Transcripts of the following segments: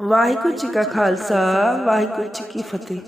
ਵਾਹਿਗੁਰੂ ਜੀ ਕਾ ਖਾਲਸਾ, ਵਾਹਿਗੁਰੂ ਜੀ ਕੀ ਫਤਿਹ।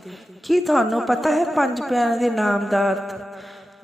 ਕੀ ਤੁਹਾਨੂੰ ਪਤਾ ਹੈ ਪੰਜ ਪਿਆਰਿਆਂ ਦੇ ਨਾਮ ਦਾ ਅਰਥ?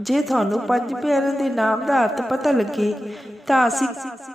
ਜੇ ਤੁਹਾਨੂੰ ਪੰਜ ਪਿਆਰਿਆਂ ਦੇ ਨਾਮ ਦਾ ਅਰਥ ਪਤਾ ਲੱਗੇ, ਤਾਂ ਅਸੀਂ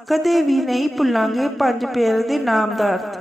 ਕਦੇ ਵੀ ਨਹੀਂ ਭੁੱਲਾਂਗੇ ਪੰਜ ਪਿਆਰਿਆਂ ਦੇ ਨਾਮ ਦਾ ਅਰਥ।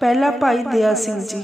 ਪਹਿਲਾ ਭਾਈ ਦਇਆ ਸਿੰਘ ਜੀ,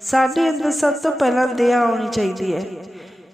ਸਾਡੇ ਅੰਦਰ ਸਭ ਤੋਂ ਪਹਿਲਾਂ ਦਇਆ ਆਉਣੀ ਚਾਹੀਦੀ ਹੈ।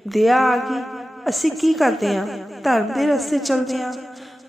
ਦਇਆ ਆ ਗਈ, ਅਸੀਂ ਕੀ ਕਰਦੇ ਹਾਂ? ਧਰਮ ਦੇ ਰਸਤੇ ਚੱਲਦੇ ਹਾਂ।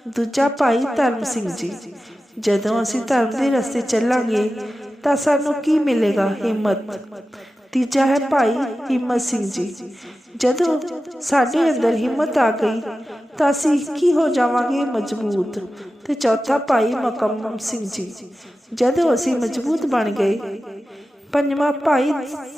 ਦੂਜਾ ਭਾਈ ਧਰਮ ਸਿੰਘ ਜੀ, ਜਦੋਂ ਅਸੀਂ ਧਰਮ ਦੇ ਰਸਤੇ ਚੱਲਾਂਗੇ ਤਾਂ ਸਾਨੂੰ ਕੀ ਮਿਲੇਗਾ ਹਿੰਮਤ? ਤੀਜਾ ਹੈ ਭਾਈ ਹਿੰਮਤ ਸਿੰਘ ਜੀ। ਜਦੋਂ ਸਾਡੇ ਅੰਦਰ ਹਿੰਮਤ ਆ ਗਈ, ਤਾਂ ਅਸੀਂ ਕੀ ਹੋ ਜਾਵਾਂਗੇ ਮਜ਼ਬੂਤ? ਤੇ ਚੌਥਾ ਭਾਈ ਮਕਮਮ ਸਿੰਘ ਜੀ। ਜਦੋਂ ਅਸੀਂ ਮਜ਼ਬੂਤ ਬਣ ਗਏ, ਪੰਜਵਾਂ ਭਾਈ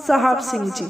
ਸਾਹਿਬ ਸਿੰਘ ਜੀ।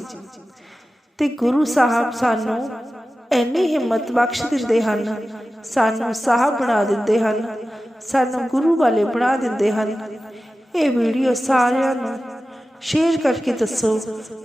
ਤੇ ਗੁਰੂ ਸਾਹਿਬ ਸਾਨੂੰ ਇੰਨੀ ਹਿੰਮਤ ਬਖਸ਼ ਦਿੰਦੇ ਹਨ, ਸਾਨੂੰ ਸਾਹਬ ਬਣਾ ਦਿੰਦੇ ਹਨ, ਸਾਨੂੰ ਗੁਰੂ ਵਾਲੇ ਬਣਾ ਦਿੰਦੇ ਹਨ। ਇਹ ਵੀਡੀਓ ਸਾਰਿਆਂ ਨੂੰ ਸ਼ੇਅਰ ਕਰਕੇ ਦੱਸੋ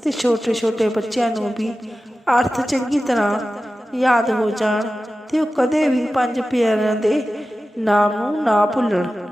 ਤੇ ਛੋਟੇ ਛੋਟੇ ਬੱਚਿਆਂ ਨੂੰ ਵੀ ਅਰਥ ਚੰਗੀ ਤਰ੍ਹਾਂ ਯਾਦ ਹੋ ਜਾਣ ਤੇ ਉਹ ਕਦੇ ਵੀ ਪੰਜ ਪਿਆਰਿਆਂ ਦੇ ਨਾਮ ਨੂੰ ਨਾ ਭੁੱਲਣ।